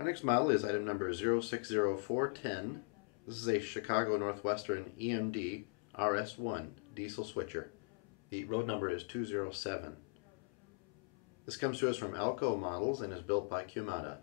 Our next model is item number 060410. This is a Chicago Northwestern EMD RS1 diesel switcher. The road number is 207. This comes to us from Alco Models and is built by Kumata.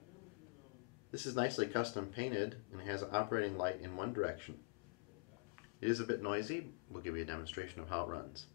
This is nicely custom painted and has an operating light in one direction. It is a bit noisy. We'll give you a demonstration of how it runs.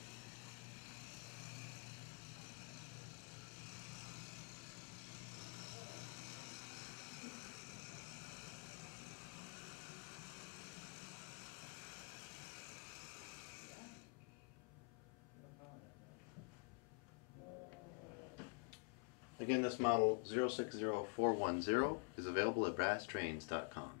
Again, this model 060410 is available at brasstrains.com.